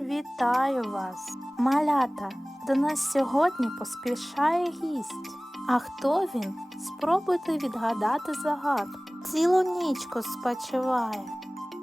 Вітаю вас, малята! До нас сьогодні поспішає гість. А хто він? Спробуйте відгадати загадку. Цілу нічку спочиває,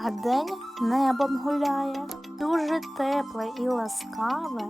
а день небом гуляє. Дуже тепле і ласкаве,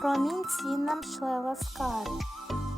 промінці нам шле ласкаві.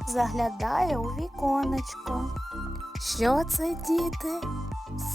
Заглядає у віконечко. Що це, діти?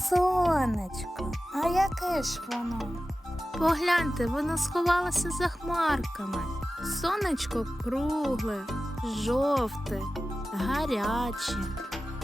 Сонечко. А яке ж воно? Погляньте, воно сховалося за хмарками. Сонечко кругле, жовте, гаряче,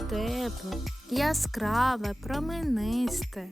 тепле, яскраве, променисте.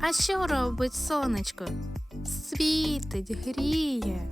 А що робить сонечко? Світить, гріє.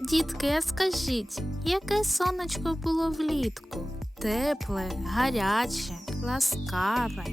Дітки, а скажіть, яке сонечко було влітку? Тепле, гаряче, ласкаве.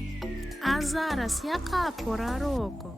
А зараз яка пора року?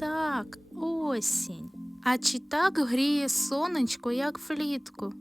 Так, осінь. А чи так гріє сонечко, як влітку?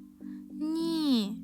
Ні.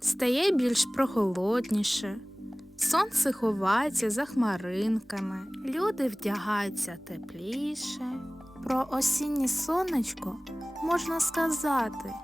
Стає більш прохолодніше. Сонце ховається за хмаринками, люди вдягаються тепліше. Про осіннє сонечко можна сказати,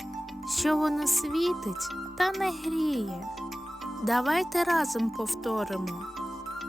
що воно світить та не гріє. Давайте разом повторимо.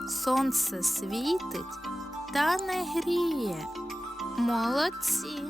Сонце світить та не гріє. Молодці.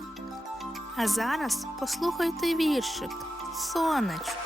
А зараз послухайте віршик Сонечко.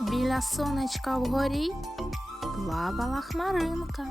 Біля сонечка вгорі плавала хмаринка.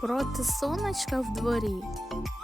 Проти сонечка в дворі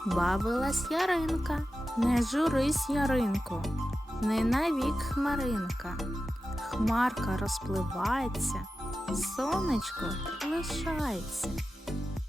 бавилась яринка. Не журись, яринко, не навік хмаринка. Хмарка розпливається, сонечко лишається.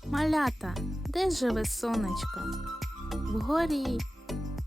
Малята, де живе сонечко? Вгорі.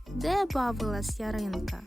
Де бавилась Яринка?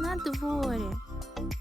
На дворі.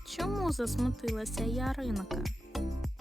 Чому засмутилася Яринка?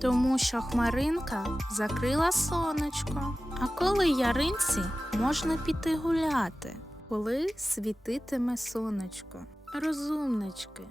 Тому що хмаринка закрила сонечко. А коли яринці можна піти гуляти, коли світитиме сонечко. Розумнички.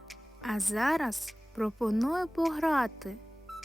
А зараз пропоную пограти.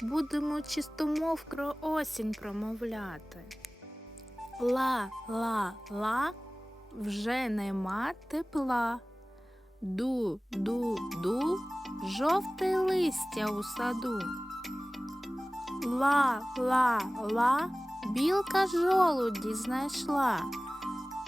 Будемо чистомов про осінь промовляти. Ла, ла, ла, вже нема тепла. Ду, ду, ду, жовте листя у саду. Ла, ла, ла, білка жолуді знайшла.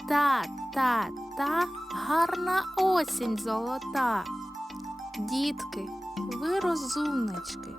Та, та, та, гарна осінь золота. Дітки, ви розумнички.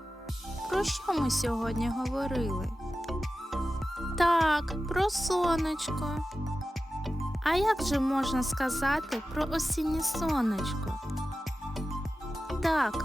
Про що ми сьогодні говорили? Так, про сонечко. А як же можна сказати про осіннє сонечко? Так,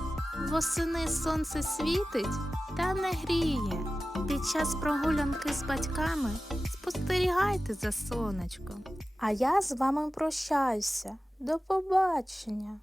восени сонце світить та не гріє. Під час прогулянки з батьками спостерігайте за сонечком. А я з вами прощаюся. До побачення.